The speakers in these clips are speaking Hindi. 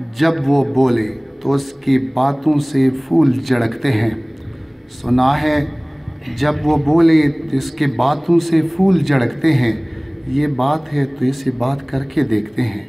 जब वो बोले तो उसकी बातों से फूल झड़कते हैं। सुना है, जब वो बोले तो इसके बातों से फूल झड़कते हैं। ये बात है तो इसे बात करके देखते हैं।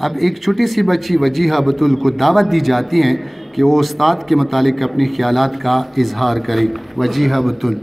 अब एक छोटी सी बच्ची वजीहा बतुल को दावत दी जाती है कि वो उस्ताद के मतलब अपने ख्याल का इजहार करें। वजीहा बतुल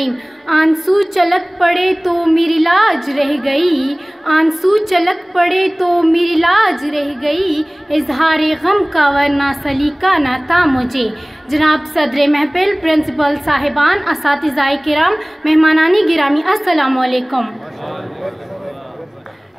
आँसू चलक पड़े तो मेरी लाज रह गई। आँसू चलक पड़े तो मेरी लाज रह गई। इजहार गम का वरना सलीका ना था मुझे। जनाब सदर महफिल, प्रिंसिपल साहिबान इस किराम, मेहमानानी गिरामी असलकुम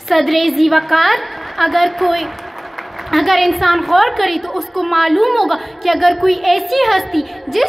सदर जी वकार अगर कोई अगर इंसान गौर करे तो उसको मालूम होगा कि अगर कोई ऐसी हस्ती जिसके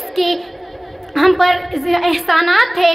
पर एहसानात है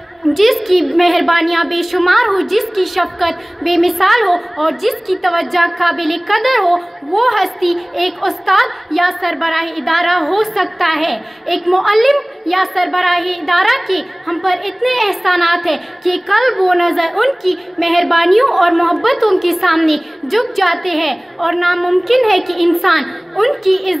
जिसकी मेहरबानियाँ बेशुमार हो, जिसकी शफकत बेमिसाल हो और जिसकी तवज्जा काबिल कदर हो, वो हस्ती एक उस्ताद या सरबराह इदारा हो सकता है। एक मुअल्लिम या सरबराह इदारा के हम पर इतने एहसानात हैं कि कल वो नज़र उनकी मेहरबानियों और मोहब्बतों के सामने झुक जाते हैं और नामुमकिन है कि इंसान उनकी इस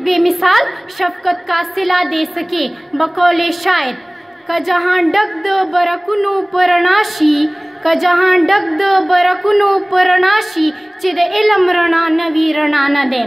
बेमिसाल शफकत का सिला दे सके। बकौल शायर का जहाँ डगद बरकुनो परनाशी का जहाँ डगद बरकुनो परनाशी, चिद इलम रणा नवी रणा न दे।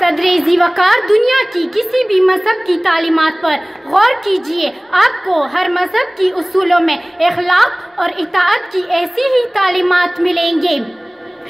सदरेजी वकार दुनिया की किसी भी मज़हब की तालीमत पर गौर कीजिए, आपको हर मज़हब की उसूलों में अखलाक और इतात की ऐसी ही तालीमत मिलेंगे।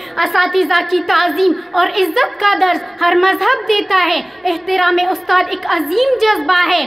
इस की तज़ीम और इज़्ज़त का दर्ज हर मज़हब देता है। एहतराम उस्ताद एक अजीम जज्बा है।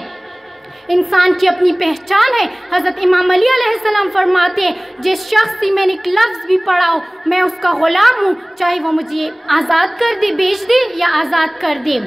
इंसान की अपनी पहचान है। हज़रत इमाम अली सलाम फरमाते हैं, जिस शख्स से मैंने एक लफ्ज़ भी पढ़ा हो, मैं उसका ग़ुलाम हूँ। चाहे वो मुझे आज़ाद कर दे, बेच दे या आज़ाद कर दे।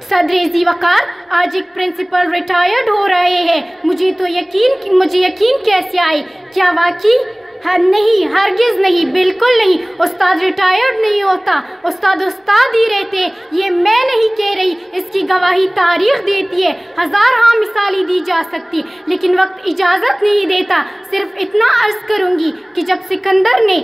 सदरेजी वकार, आज एक प्रिंसिपल रिटायर्ड हो रहे हैं। मुझे तो यकीन, मुझे यकीन कैसे आई क्या वाकई हर नहीं, हरगिज़ नहीं, बिल्कुल नहीं। उस्ताद रिटायर्ड नहीं होता, उस्ताद उस्ताद ही रहते ये मैं नहीं कह रही, इसकी गवाही तारीख देती है। हज़ार हाँ मिसाली दी जा सकती, लेकिन वक्त इजाज़त नहीं देता। सिर्फ़ इतना अर्ज़ करूँगी कि जब सिकंदर ने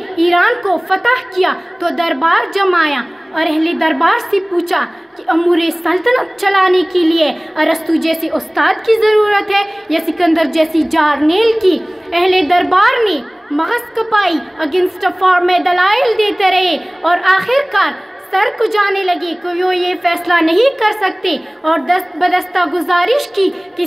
ईरान को फतह किया तो दरबार जमाया और अहले दरबार से पूछा कि अमूर सल्तनत चलाने के लिए अरस्तु जैसे उस्ताद की ज़रूरत है या सिकंदर जैसी जारनेल की। अहले दरबार ने मगज कपाई अगेंस्ट में दलाइल देते रहे और आखिरकार सर को जाने लगे कि वो ये फैसला नहीं कर सकते और दस्त बदस्ता गुजारिश की कि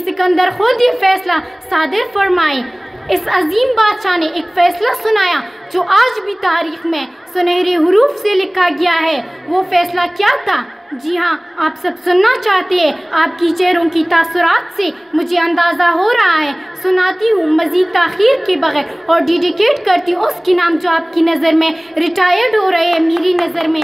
सिकंदर खुद ये फैसला सादिर फरमाए। इस अजीम बादशाह ने एक फैसला सुनाया जो आज भी तारीख में सुनहरे हरूफ से लिखा गया है। वो फैसला क्या था? जी हाँ आप सब सुनना चाहते हैं। आपकी चेहरों की तासुरात से मुझे अंदाज़ा हो रहा है। सुनाती हूँ मज़ीद ताखीर के बगैर और डिडिकेट करती हूँ उसके नाम जो आपकी नज़र में रिटायर्ड हो रहे हैं, मेरी नज़र में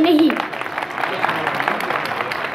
नहीं।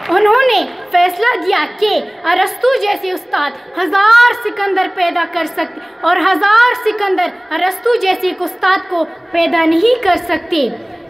उन्होंने फैसला दिया कि अरस्तु जैसे उस्ताद हज़ार सिकंदर पैदा कर सकते और हज़ार सिकंदर अरस्तु जैसे एक उस्ताद को पैदा नहीं कर सकते।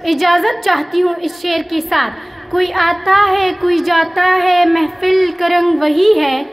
इजाज़त चाहती हूँ इस शेर के साथ। कोई आता है, कोई जाता है, महफिल करंग वही है।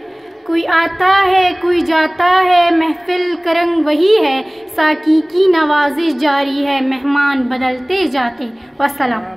कोई आता है, कोई जाता है, महफिल करंग वही है। साकी की नवाजिश जारी है, मेहमान बदलते जाते। वसलम